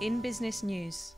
in business news.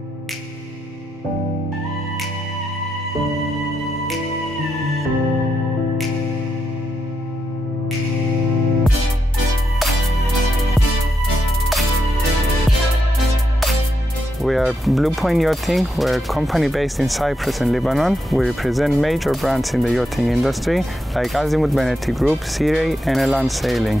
We are Bluepoint Yachting. We're a company based in Cyprus and Lebanon. We represent major brands in the yachting industry like Azimut Benetti Group, Sea and Elan Sailing.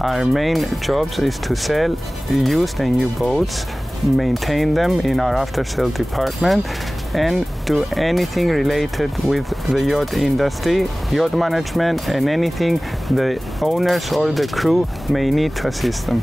Our main jobs is to sell used and new boats, maintain them in our after sale department, and do anything related with the yacht industry, yacht management, and anything the owners or the crew may need to assist them.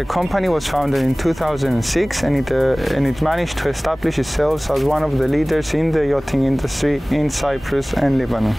The company was founded in 2006 and it, uh, and it managed to establish itself as one of the leaders in the yachting industry in Cyprus and Lebanon.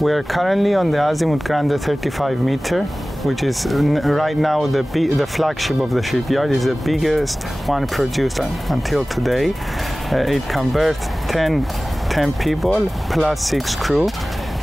We are currently on the Azimut Grande 35 meter, which is right now the, the flagship of the shipyard. It's the biggest one produced until today. Uh, it can berth 10, 10 people plus six crew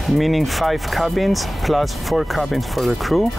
meaning five cabins plus four cabins for the crew.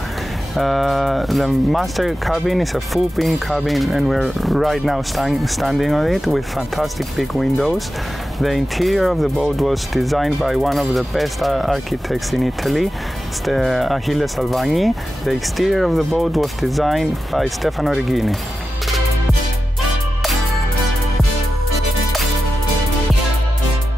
Uh, the master cabin is a full beam cabin and we're right now stand, standing on it with fantastic big windows. The interior of the boat was designed by one of the best architects in Italy, Achille Salvagni. The exterior of the boat was designed by Stefano Righini.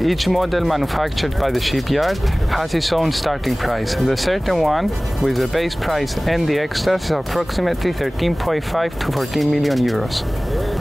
Each model manufactured by the shipyard has its own starting price. The certain one, with the base price and the extras, is approximately 13.5 to 14 million euros.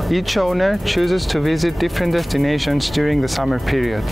Each owner chooses to visit different destinations during the summer period.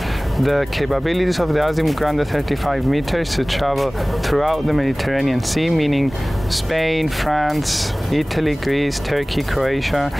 The capabilities of the Azimut Grande 35 meters to travel throughout the Mediterranean Sea, meaning Spain, France, Italy, Greece, Turkey, Croatia,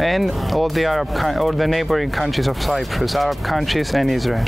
and all the Arab, or the neighboring countries of Cyprus, Arab countries, and Israel.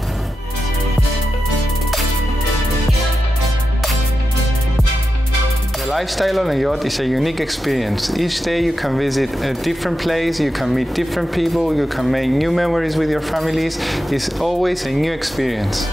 Lifestyle on a yacht is a unique experience. Each day you can visit a different place, you can meet different people, you can make new memories with your families. It's always a new experience.